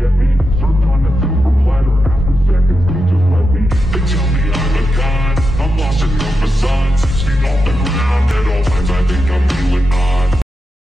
get me. Surf